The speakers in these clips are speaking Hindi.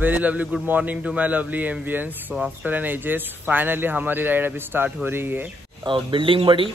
Very lovely good morning to my lovely ambience so after an ages finally हमारी राइड अभी स्टार्ट हो रही है। बिल्डिंग बड़ी।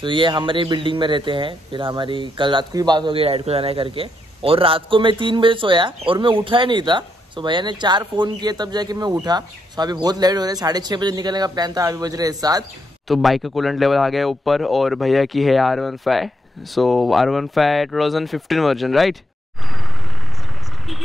तो ये हमारी बिल्डिंग में रहते हैं। फिर हमारी कल रात को ही बात हो गई राइड को जाना करके। और रात को मैं तीन बजे सोया और मैं उठा ही नहीं था। तो भैया ने चार फ़ोन किए तब जाके मैं उठा। तो अभी बहुत लेट हो रहे हैं। साढ़े छः बजे निकलने का प्लान था। अभी बज रहे हैं सात। तो बाइक का कूलेंट लेवल आ गया ऊपर और भैया की है R one five so R one five two thousand fifteen version right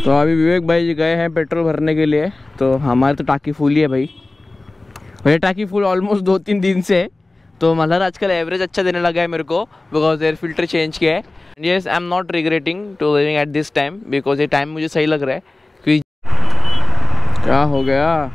तो अभी विवेक भाई जी गए हैं पेट्रोल भरने के लिए तो हमारे तो टाकी फुल ही है भाई। भैया टाकी फुल ऑलमोस्ट दो तीन दिन से है। तो मतलब आजकल एवरेज अच्छा देने लगा है मेरे को बिकॉज़ एयर फ़िल्टर चेंज किया है। Yes I am not regretting to living at this time because ये टाइम मुझे सही लग रहा है। क्योंकि क्या हो गया?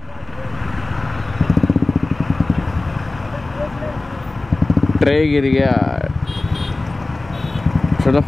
ट्रे गिर गया। चलो।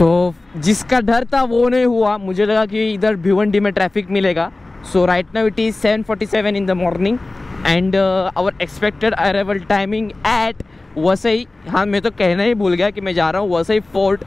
तो जिसका डर था वो नहीं हुआ। मुझे लगा कि इधर भिवंडी में ट्रैफ़िक मिलेगा। So right now it is seven forty seven in the morning and our expected arrival timing at Vasai हाँ मैं तो कहना ही भूल गया कि मैं जा रहा हूँ वसई फोर्ट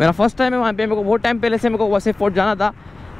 मेरा फ़र्स्ट टाइम है वहाँ पे, मेरे को बहुत टाइम पहले से मेरे को वसई फोर्ट जाना था।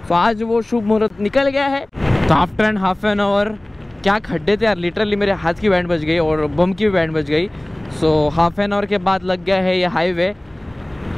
तो आज वो शुभ मुहूर्त निकल गया है। तो after and half an hour क्या खड्डे थे यार? लिटरली मेरे हाथ की बैंड बज गई और बम की भी बैंड बज गई। सो हाफ़ एन आवर के बाद लग गया है ये हाईवे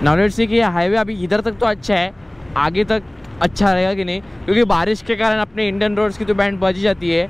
नॉलेज सी कि हाईवे अभी इधर तक तो अच्छा है, आगे तक अच्छा रहेगा कि नहीं? क्योंकि बारिश के कारण अपने इंडियन रोड्स की तो बैंड बज जाती है।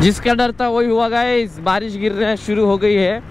जिसका डर था वही हुआ गया बारिश गिरना शुरू हो गई है।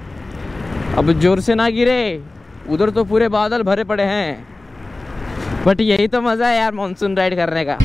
अब ज़ोर से ना गिरे, उधर तो पूरे बादल भरे पड़े हैं। बट यही तो मज़ा है यार मानसून राइड करने का।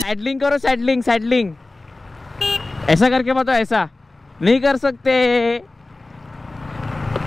सैडलिंग करो सैडलिंग सैडलिंग ऐसा करके बताओ, ऐसा नहीं कर सकते।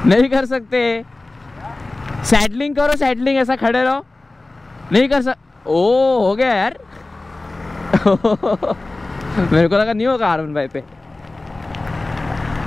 नहीं कर सकते। सैडलिंग करो सैडलिंग ऐसा खड़े रहो। नहीं कर सक ओ, हो गया यार। मेरे को लगा नहीं होगा आर भाई पे।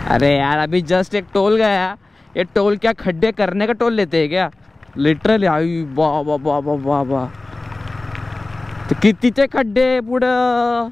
अरे यार, अभी जस्ट एक टोल गया। ये टोल क्या खड्डे करने का टोल लेते हैं क्या? लिटरली आई, वाह वाह वाह वाह वाह वाह। तो खड्डे पुढं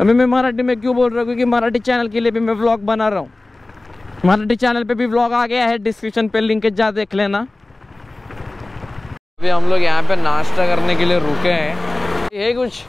अभी मैं मराठी में क्यों बोल रहा हूँ? क्योंकि मराठी चैनल के लिए भी मैं व्लॉग बना रहा हूँ। मराठी चैनल पे भी व्लॉग आ गया है डिस्क्रिप्शन पे लिंक जा देख लेना अभी हम लोग यहाँ पे नाश्ता करने के लिए रुके हैं ये कुछ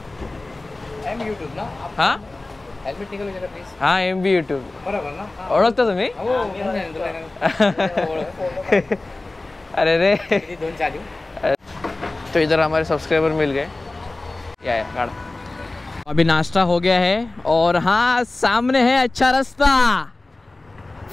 हाँ हा एम बी यूट्यूब ओळखता तुम्ही अरे रे तो इधर हमारे सब्सक्राइबर मिल गए या, या अभी नाश्ता हो गया है और हाँ सामने है अच्छा रास्ता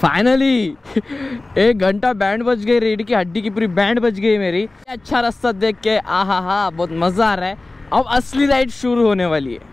फाइनली एक घंटा बैंड बज गई रेडी की, हड्डी की पूरी बैंड बज गई मेरी। अच्छा रास्ता देख के आ हा हा बहुत मज़ा आ रहा है। अब असली राइड शुरू होने वाली है।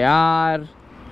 यार,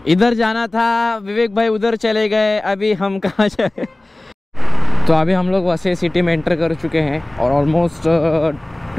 इधर जाना था, विवेक भाई उधर चले गए, अभी हम कहाँ जाए? तो अभी हम लोग वैसे सिटी में एंटर कर चुके हैं और ऑलमोस्ट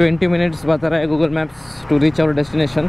ट्वेंटी मिनट्स बता रहा है Google Maps to reach our destination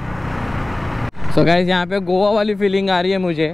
so guys यहाँ पे गोवा वाली फीलिंग आ रही है मुझे,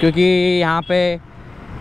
क्योंकि यहाँ पे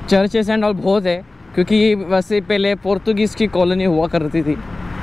चर्चेस एंड ऑल बहुत है, क्योंकि वैसे पहले पोर्तुगीज़ की कॉलोनी हुआ करती थी,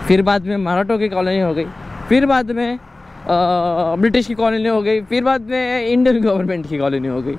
फिर बाद में मराठों की कॉलोनी हो गई, फिर बाद में ब्रिटिश की कॉलोनी हो गई, फिर बाद में इंडियन गवर्नमेंट की कॉलोनी हो गई।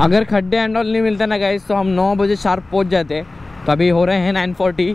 अगर खड्डे एंड ऑल नहीं मिलते ना गाइस तो हम नौ बजे शार्प पहुँच जाते। तो अभी हो रहे हैं nine forty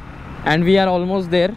and we are almost there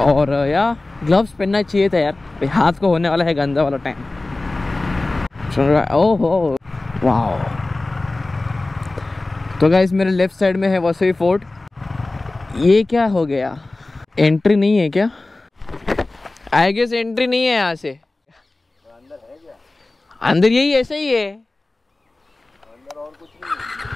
और या ग्लव्स पहनना चाहिए था यार। हाथ को होने वाला है गंदा वाला टाइम ओहो वाह तो गाइस मेरे लेफ़्ट साइड में है वसई फोर्ट ये क्या हो गया? एंट्री नहीं है क्या? आई गेस एंट्री नहीं है यहाँ से। अंदर यही ऐसा ही है।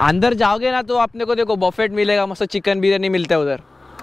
अंदर जाओगे ना तो अपने को देखो बफेट मिलेगा मस्त चिकन बिरयानी मिलता है उधर।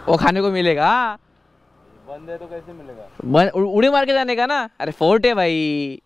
वो खाने को मिलेगा बंद है तो कैसे मिलेगा? उ- उड़ी मार के जाने का ना? अरे फोर्ट है भाई।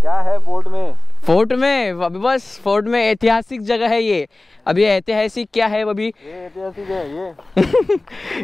क्या है बोर्ड में? फोर्ट में? अभी बस फोर्ट में ऐतिहासिक जगह है ये। अभी ऐतिहासिक क्या है अभी? ये ऐतिहासिक है ये।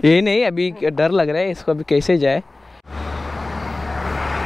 ये नहीं अभी डर लग रहा है इसको अभी कैसे जाए।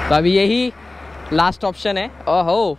तो अभी यही लास्ट ऑप्शन है। ओहो।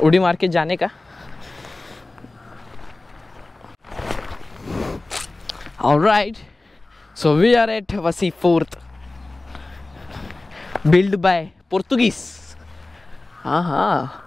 उड़ी मार के जाने का right. So we are at Vasi Fort. Built by Portuguese. हाँ हाँ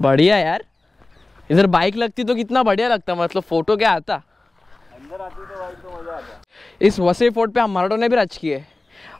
बढ़िया यार इधर बाइक लगती तो कितना बढ़िया लगता मतलब फ़ोटो क्या आता अंदर आती तो भाई तो मज़ा आता इस वसे फोर्ट पे हम मराठों ने भी रच की है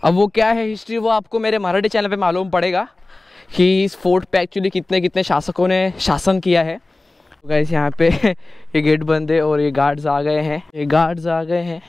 अब वो क्या है हिस्ट्री वो आपको मेरे मराठी चैनल पे मालूम पड़ेगा कि इस फोर्ट पे एक्चुअली कितने कितने शासकों ने शासन किया है। तो गैस यहाँ पे ये गेट बंद है और ये गार्ड्स आ गए हैं। ये गार्ड्स आ गए हैं।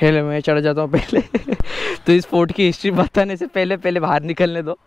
हेले, मैं चढ़ जाता हूँ पहले। तो इस फोर्ट की हिस्ट्री बताने से पहले पहले बाहर निकलने दो।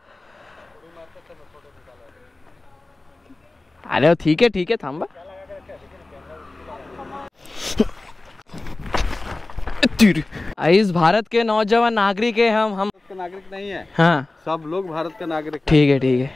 अरे, ठीक है ठीक है, थांबा। इस भारत के नौजवान नागरिक है हम हम भारत नागरिक नहीं है। हाँ। सब लोग भारत का नागरिक ठीक है ठीक है।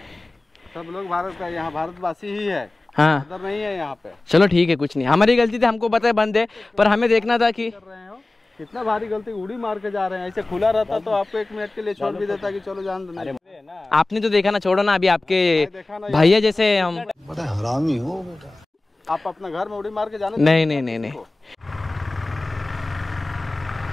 सब लोग भारत का यहाँ भारतवासी ही है। हाँ। उधर नहीं है यहाँ पे। चलो ठीक है कुछ नहीं। हमारी गलती थी हमको पता है बंद है पर हमें देखना था कि कर रहे हो? कितना भारी गलती उड़ी मार के जा रहे हैं। ऐसे खुला रहता तो आपको एक मिनट के लिए छोड़ भी देता कि चलो जान देना आपने तो देखा ना छोड़ो ना अभी आपके भैया जैसे हम बड़ा हरामी हो बेटा। आप अपना घर में उड़ी मार के जाने नहीं नहीं नहीं नहीं।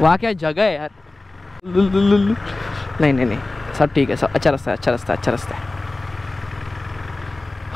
वहाँ क्या जगह है यार? नहीं नहीं नहीं। सब ठीक है, सब अच्छा रास्ता है अच्छा रास्ता है अच्छा रास्ता है।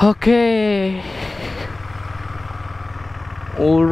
ओके।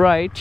राइट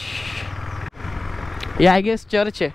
ये आई गेस चर्च है।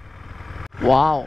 वाओ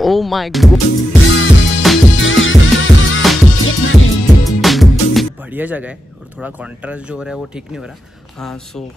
ओ माय गॉड बढ़िया जगह है और थोड़ा कॉन्ट्रास्ट जो हो रहा है वो ठीक नहीं हो रहा। हाँ सो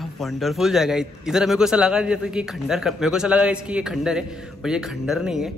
क्या वंडरफुल जगह है इधर मेरे को ऐसा लगा जैसे कि खंडर मेरे को ऐसा लगा इसकी ये खंडर है, और ये खंडर नहीं है,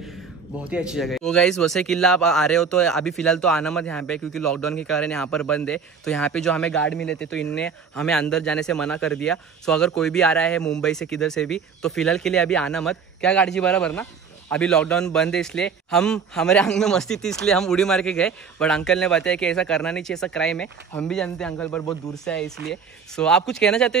बहुत ही अच्छी जगह है। तो गाइस वैसे किला आप आ रहे हो तो अभी फ़िलहाल तो आना मत यहाँ पे, क्योंकि लॉकडाउन के कारण यहाँ पर बंद है। तो यहाँ पे जो हमें गार्ड मिले थे तो इनने हमें अंदर जाने से मना कर दिया। सो अगर कोई भी आ रहा है मुंबई से किधर से भी तो फ़िलहाल के लिए अभी आना मत। क्या गाड़ी जी, बराबर ना? अभी लॉकडाउन बंद है इसलिए हम, हमारे आंग में मस्ती थी इसलिए हम उड़ी मार के गए। बट अंकल ने बताया कि ऐसा करना नहीं चाहिए, ऐसा क्राइम है। हम भी जानते हैं अंकल पर बहुत दूर से आए इसलिए। सो आप कुछ कहना चाहते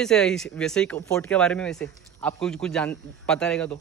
हो वैसे ही फोर्ट के बारे में वैसे? आपको कुछ कुछ जान, पता रहेगा तो।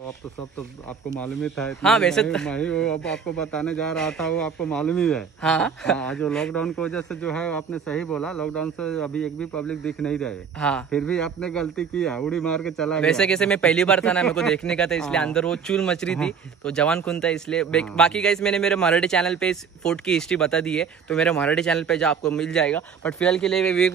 तो अब तो सब तो आपको मालूम ही था हाँ, वैसे मैं, मैं ही वो अब आपको बताने जा रहा था वो आपको मालूम ही है। हाँ। हाँ जो लॉकडाउन की वजह से जो है आपने सही बोला लॉकडाउन से अभी एक भी पब्लिक दिख नहीं रहे हाँ। फिर भी आपने गलती किया उड़ी मार के चला वैसे कैसे मैं पहली बार था ना मेरे को देखने का था इसलिए हाँ, अंदर वो चूल मच रही थी तो जवान कुन था इसलिए बे- बाकी गाइस मैंने मेरे मराठी चैनल पे इस फोर्ट की हिस्ट्री बता दी है तो मेरे मराठी चैनल पे जो आपको मिल जाएगा। बट फ़िलहाल के लिए विवेक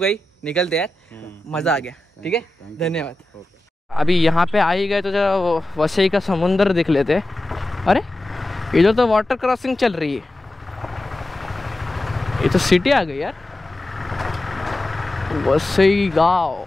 भाई निकलते यार। मज़ा आ गया ठीक है? धन्यवाद। अभी यहाँ पे आ ही गए तो जरा वसई का समुंदर देख लेते। अरे, इधर तो वाटर क्रॉसिंग चल रही है। ये तो सिटी आ गई यार। वसई गाँव।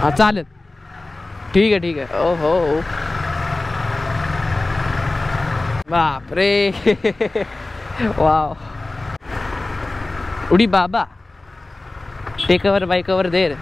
हाँ चालेल। ठीक है ठीक है। ओ हो बाप रे। वाह उडी बाबा। टेकवर बाईकवर देर।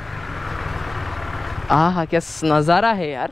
हा क्या नजारा आहे यार.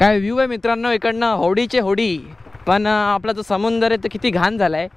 काय व्ह्यू आहे मित्रांनो इकडनं होडीचे होडी. पण आपला जो समुंदर आहे तो किती घाण झालाय.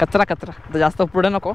कचरा कचरा. तर जास्त पुढं नको.